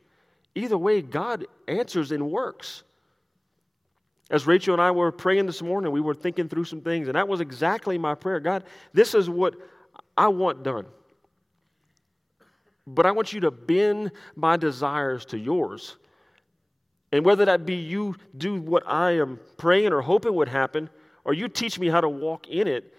Either way, God answers and works. As Rachel and I were praying this morning, we were thinking through some things, and that was exactly my prayer. God, this is what I want done. But I want you to bend my desires to yours. And whether that be you do what I am praying or hoping would happen, or you teach me how to walk in it,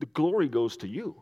the glory goes to you.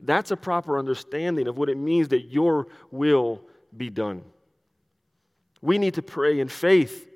That's a proper understanding of what it means that your will be done. We need to pray in faith.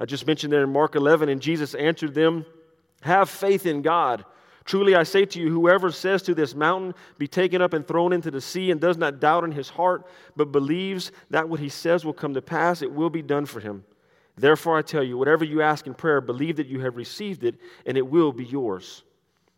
I just mentioned there in Mark 11, and Jesus answered them, Have faith in God. Truly I say to you, whoever says to this mountain, Be taken up and thrown into the sea, and does not doubt in his heart, but believes that what he says will come to pass, it will be done for him. Therefore, I tell you, whatever you ask in prayer, believe that you have received it, and it will be yours.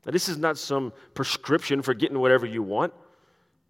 Now, this is not some prescription for getting whatever you want.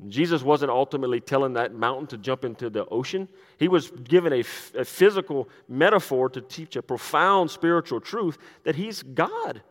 Jesus wasn't ultimately telling that mountain to jump into the ocean. He was given a, f- a physical metaphor to teach a profound spiritual truth that he's God.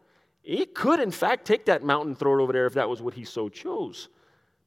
He could, in fact, take that mountain and throw it over there if that was what he so chose.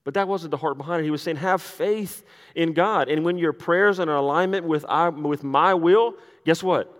But that wasn't the heart behind it. He was saying, have faith in God. And when your prayers are in alignment with, I, with my will, guess what?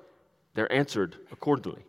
They're answered accordingly.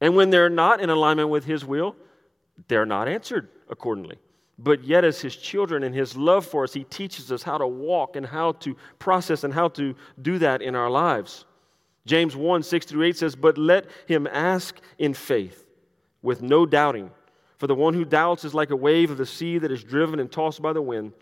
And when they're not in alignment with His will, they're not answered accordingly. But yet, as His children and His love for us, He teaches us how to walk and how to process and how to do that in our lives. James 1 6 through 8 says, But let him ask in faith, with no doubting. For the one who doubts is like a wave of the sea that is driven and tossed by the wind.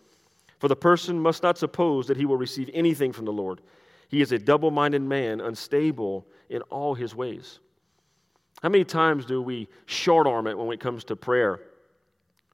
For the person must not suppose that he will receive anything from the Lord. He is a double minded man, unstable in all his ways. How many times do we short arm it when it comes to prayer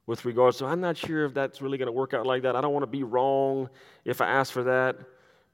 with regards to, I'm not sure if that's really going to work out like that. I don't want to be wrong if I ask for that.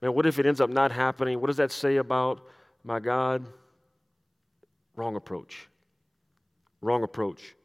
Man, what if it ends up not happening? What does that say about my God? Wrong approach. Wrong approach.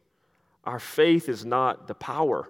Our faith is not the power.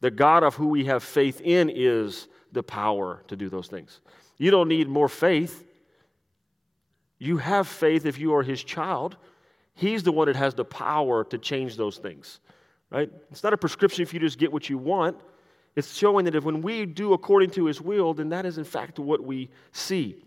The God of who we have faith in is the power to do those things. You don't need more faith. You have faith if you are his child. He's the one that has the power to change those things. Right? It's not a prescription if you just get what you want. It's showing that if when we do according to his will, then that is in fact what we see.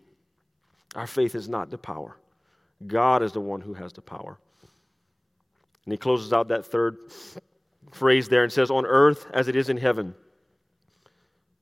Our faith is not the power. God is the one who has the power. And he closes out that third phrase there and says, On earth as it is in heaven.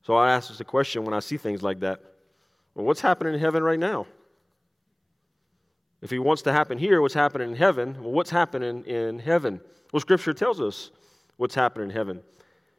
So I ask us a question when I see things like that. Well, what's happening in heaven right now? If he wants to happen here, what's happening in heaven? Well, what's happening in heaven? Well, Scripture tells us what's happening in heaven.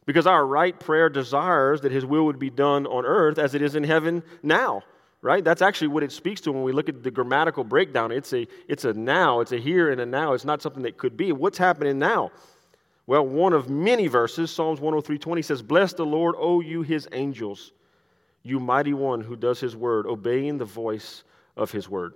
Because our right prayer desires that his will would be done on earth as it is in heaven now right? That's actually what it speaks to when we look at the grammatical breakdown. It's a, it's a now, it's a here and a now. It's not something that could be. What's happening now? Well, one of many verses, Psalms 103:20 says, Bless the Lord, O you his angels, you mighty one who does his word, obeying the voice of his word.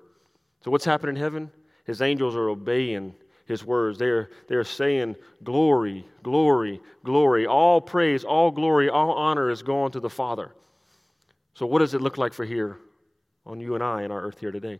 So what's happening in heaven? His angels are obeying his words. They're, they're saying, Glory, glory, glory. All praise, all glory, all honor is going to the Father. So, what does it look like for here? On you and I in our earth here today.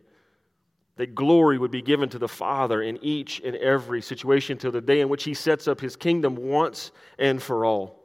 That glory would be given to the Father in each and every situation till the day in which He sets up His kingdom once and for all.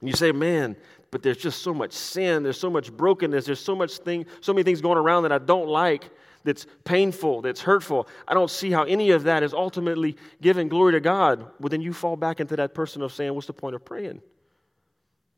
And you say, man, but there's just so much sin, there's so much brokenness, there's so much thing, so many things going around that I don't like, that's painful, that's hurtful. I don't see how any of that is ultimately giving glory to God. Well, then you fall back into that person of saying, what's the point of praying?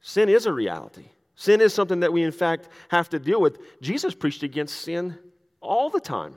Sin is a reality. Sin is something that we, in fact, have to deal with. Jesus preached against sin all the time.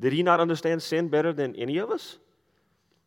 Did he not understand sin better than any of us?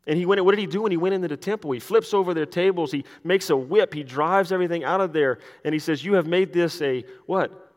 And he went, what did he do when he went into the temple? He flips over their tables, he makes a whip, he drives everything out of there, and he says, You have made this a what?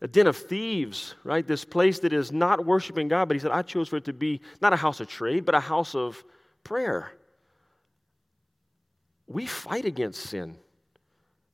A den of thieves, right? This place that is not worshiping God. But he said, I chose for it to be not a house of trade, but a house of prayer. We fight against sin.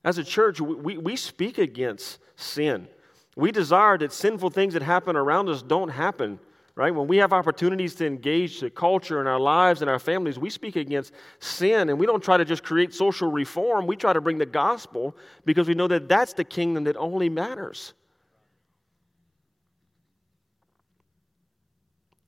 As a church, we, we speak against sin. We desire that sinful things that happen around us don't happen, right? When we have opportunities to engage the culture in our lives and our families, we speak against sin and we don't try to just create social reform. We try to bring the gospel because we know that that's the kingdom that only matters.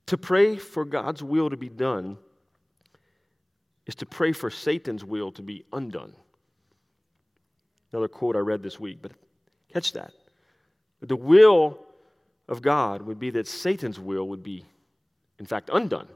To pray for God's will to be done is to pray for Satan's will to be undone. Another quote I read this week, but catch that. The will of God would be that Satan's will would be, in fact, undone.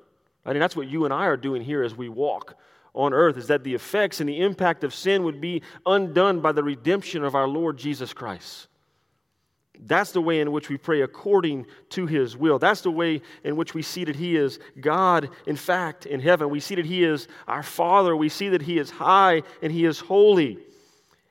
I mean, that's what you and I are doing here as we walk on earth, is that the effects and the impact of sin would be undone by the redemption of our Lord Jesus Christ. That's the way in which we pray according to His will. That's the way in which we see that He is God, in fact, in heaven. We see that He is our Father. We see that He is high and He is holy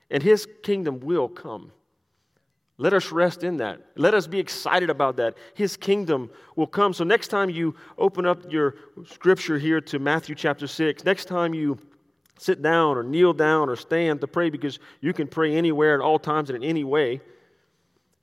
and his kingdom will come. Let us rest in that. Let us be excited about that. His kingdom will come. So, next time you open up your scripture here to Matthew chapter 6, next time you sit down or kneel down or stand to pray, because you can pray anywhere at all times and in any way,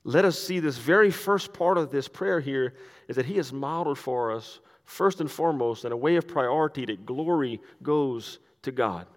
let us see this very first part of this prayer here is that He has modeled for us, first and foremost, in a way of priority, that glory goes to God.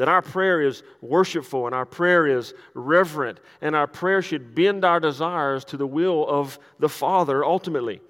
That our prayer is worshipful and our prayer is reverent, and our prayer should bend our desires to the will of the Father ultimately.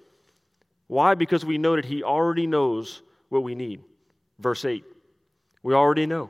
Why? Because we know that He already knows what we need. Verse 8. We already know.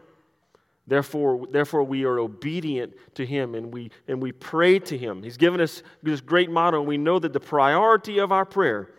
Therefore, therefore, we are obedient to Him and we, and we pray to Him. He's given us this great motto, and we know that the priority of our prayer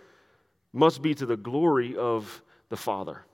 must be to the glory of the Father.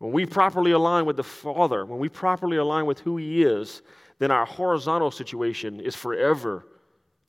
When we properly align with the Father, when we properly align with who He is, then our horizontal situation is forever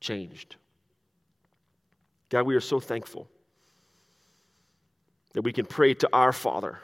changed. God, we are so thankful that we can pray to our Father.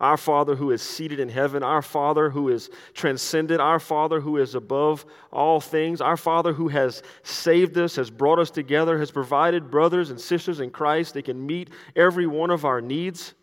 Our Father who is seated in heaven, our Father who is transcendent, our Father who is above all things, our Father who has saved us, has brought us together, has provided brothers and sisters in Christ that can meet every one of our needs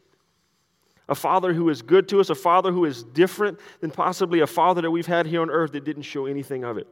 a father who is good to us, a father who is different than possibly a father that we've had here on earth that didn't show anything of it.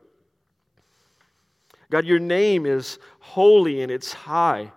God, your name is holy and it's high.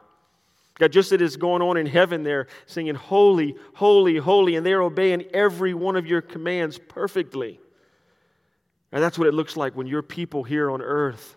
God, just as it is going on in heaven they're singing, Holy, holy, holy, and they're obeying every one of your commands perfectly. And that's what it looks like when your people here on earth,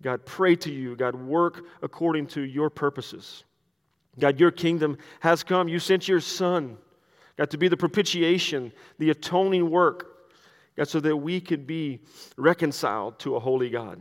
God, pray to you, God, work according to your purposes. God, your kingdom has come. You sent your son. God, to be the propitiation, the atoning work, God, so that we could be reconciled to a holy God.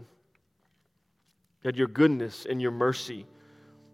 God, your goodness and your mercy,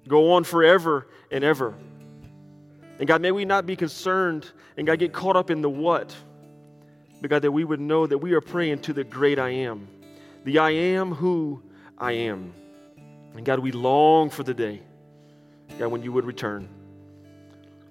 go on forever and ever. And God, may we not be concerned and God get caught up in the what, but God, that we would know that we are praying to the great I am, the I am who I am. And God, we long for the day, God, when you would return.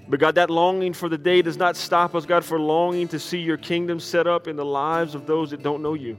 But God, that longing for the day does not stop us, God, for longing to see your kingdom set up in the lives of those that don't know you.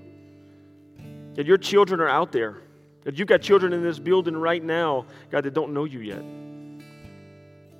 God, your children are out there. God, you've got children in this building right now, God, that don't know you yet.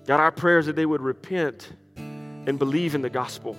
God, our prayer is that they would repent and believe in the gospel.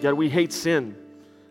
God, we hate sin.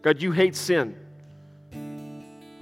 God, you hate sin.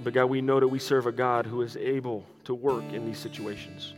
But God, we know that we serve a God who is able to work in these situations.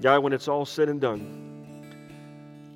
God, when it's all said and done,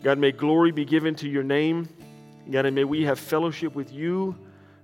God, may glory be given to your name. God, and may we have fellowship with you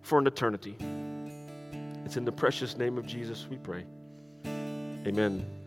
for an eternity. It's in the precious name of Jesus we pray. Amen.